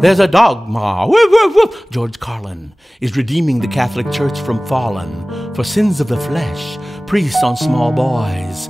There's a dogma. Woof, woof, woof. George Carlin is redeeming the Catholic Church from fallen for sins of the flesh, priests on small boys,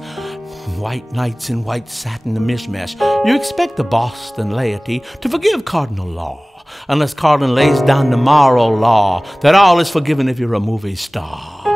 white knights in white satin, a mishmash. You expect the Boston laity to forgive cardinal law, unless Carlin lays down the moral law that all is forgiven if you're a movie star.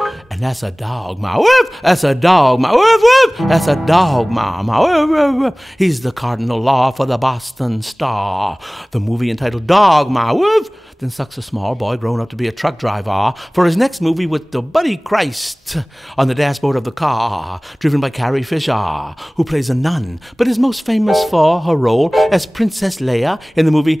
That's a dog, my woof. That's a dog, my woof woof. That's a dog, my my woof woof woof. He's the cardinal law for the Boston Star. The movie entitled Dog, my woof. Then sucks a small boy grown up to be a truck driver for his next movie with the Buddy Christ on the dashboard of the car, driven by Carrie Fisher, who plays a nun, but is most famous for her role as Princess Leia in the movie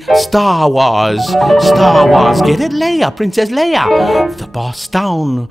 Star Wars. Star Wars, get it, Leia, Princess Leia. The Boston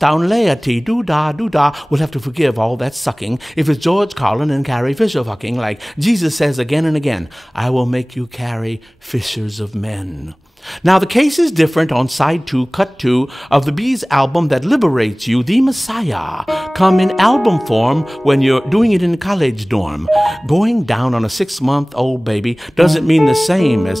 crosstown laity, doo da doo da, will have to forgive all that sucking if it's George Carlin and Carrie Fisher fucking, like Jesus says again and again, I will make you carry fishers of men. Now, the case is different on side two, cut two of the Bees album that liberates you, The Messiah, come in album form when you're doing it in a college dorm. Going down on a six month old baby doesn't mean the same as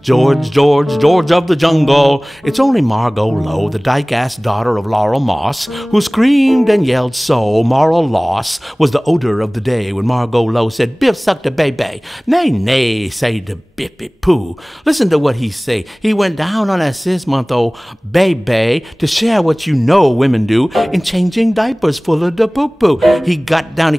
George, George, George of the Jungle. It's only Margot Lowe, the dyke ass daughter of Laurel Moss, who screamed and yelled so moral loss was the odor of the day when Margot Lowe said, Biff suck the baby. Nay, nay, say the bippy poo. Listen to what he say. He went down on that six month old baby to share what you know women do in changing diapers full of the poo poo. He got down, he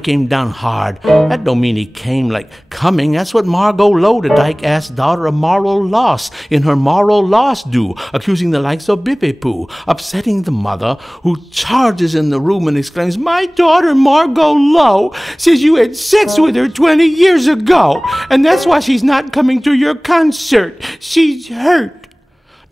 came down hard. That don't mean he came like coming. That's what Margot Lowe, the dyke ass daughter of moral loss, in her moral loss do, accusing the likes of Bippy Poo, upsetting the mother who charges in the room and exclaims, My daughter Margot Lowe says you had sex with her 20 years ago, and that's why she's not coming to your concert. She's hurt.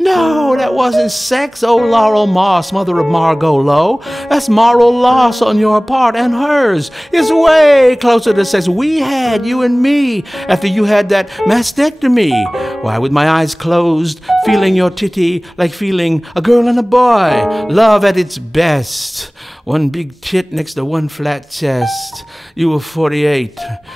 No, that wasn't sex, oh Laurel Moss, mother of Margot Lowe. That's moral loss on your part and hers. It's way closer to sex. We had, you and me, after you had that mastectomy. Why, with my eyes closed, feeling your titty like feeling a girl and a boy. Love at its best. One big tit next to one flat chest. You were 48,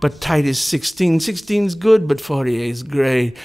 but tight as 16. 16's good, but 48's great.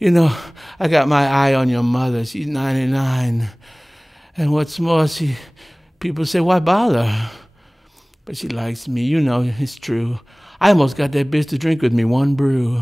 You know, I got my eye on your mother. She's 99. And what's more, she, people say, why bother? But she likes me. You know, it's true. I almost got that bitch to drink with me one brew.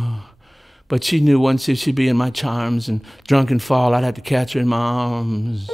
But she knew once if she'd be in my charms and drunk and fall, I'd have to catch her in my arms.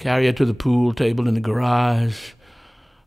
Carry her to the pool table in the garage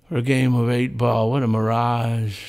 for a game of eight ball. What a mirage.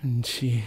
And she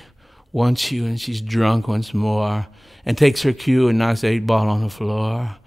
wants you and she's drunk once more and takes her cue and knocks the eight ball on the floor.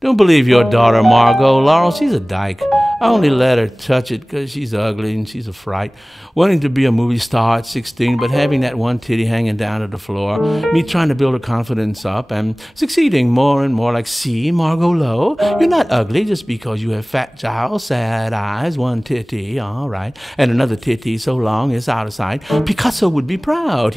Don't believe your oh, daughter, Margot. Laurel, she's a dyke. I only let her touch it because she's ugly and she's a fright. Wanting to be a movie star at 16, but having that one titty hanging down to the floor, me trying to build her confidence up and succeeding more and more like, see, Margot Lowe, you're not ugly just because you have fat jowls, sad eyes, one titty, all right, and another titty so long it's out of sight. Picasso would be proud.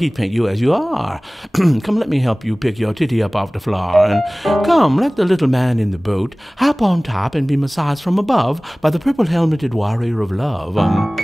He'd paint you as you are. come, let me help you pick your titty up off the floor. And come, let the little man in the boat hop on top and be massaged from above by the purple helmeted warrior of love. Um,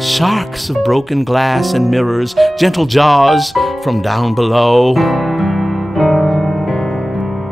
sharks of broken glass and mirrors, gentle jaws from down below.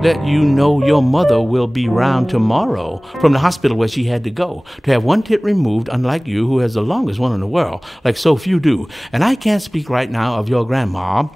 Let you know your mother will be round tomorrow from the hospital where she had to go to have one tit removed, unlike you, who has the longest one in the world, like so few do. And I can't speak right now of your grandma,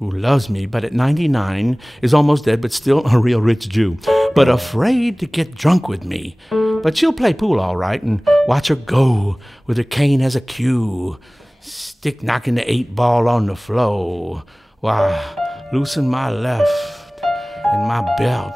who loves me, but at 99 is almost dead, but still a real rich Jew, but afraid to get drunk with me. But she'll play pool all right and watch her go with her cane as a cue. Stick knocking the eight ball on the floor. Why, loosen my left and my belt.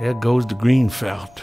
There goes the green felt.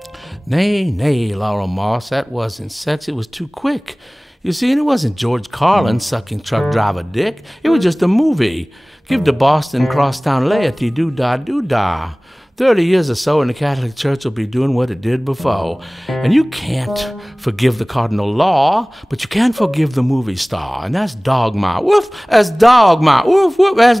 Nay, nay, Laurel Moss, that wasn't sex. It was too quick. You see, and it wasn't George Carlin sucking truck driver dick. It was just a movie. Give the Boston crosstown laity doo da doo da. 30 years or so, and the Catholic Church will be doing what it did before. And you can't forgive the cardinal law, but you can forgive the movie star. And that's dogma. Woof, that's dogma. Woof, woof, that's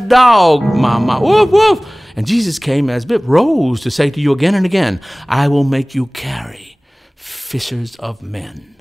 dogma. Woof, woof. And Jesus came as Biff Rose to say to you again and again, I will make you carry fishers of men.